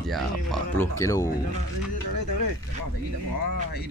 Ya, 40 kilo. Tak tak tak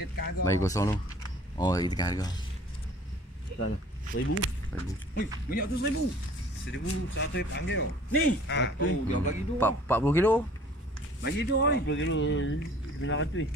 tak. Bagi kosong tu. Oh, ini tengah harga. Seribu. Seribu. Ui, minyak tu seribu. Seribu satu panggil. Ni. Ha, tu dia bagi dua. Empat- 40 kilo. Bagi dua oi. 20 kilo 900 eh.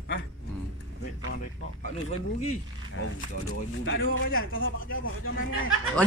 Hmm. Ambil tuan rekod. Hak ni seribu lagi. Oh, tak ada ribu. Tak ada orang jangan. Kau sabar kerja apa? Kerja main main. Oh.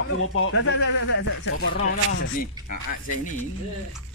Aku bawa Tak, tak, tak, tak, tak, tak. bawa round dah. Ni, ha, ha, saya ni.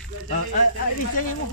Ah, ah, ah, ni saya lah.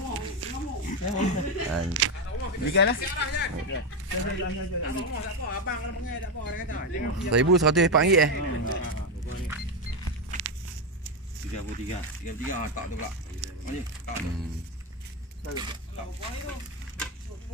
Pengen tak apa. Dia kata. Jangan Seribu seratus empat ringgit eh. Tiga puluh tiga. Tiga tiga ha, tak tu pula. Ni, tak. Hmm.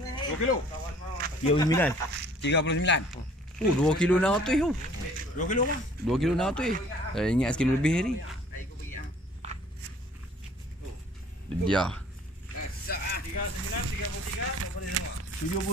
Dua kilo. Tiga puluh sembilan. Tiga puluh sembilan. Oh, 2 kilo 600 tu. Dua kilo bang. 2 kilo 600. Eh, ingat sekilo lebih ni. Dia.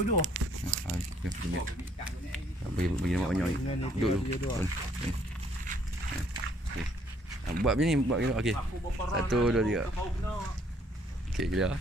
Dua. Ah, okay, bagi. Bagi bagi nama banyak ni. Duduk dulu. Okey. Buat macam ni, buat kira. Okey. Satu, dua, tiga. Okey, clear.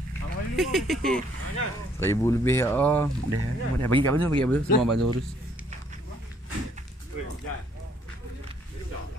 Seribu lebih ah. Dah, dah bagi kat betul, bagi kat betul. Semua bantu urus.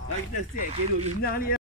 Kita set kilo je senang ni.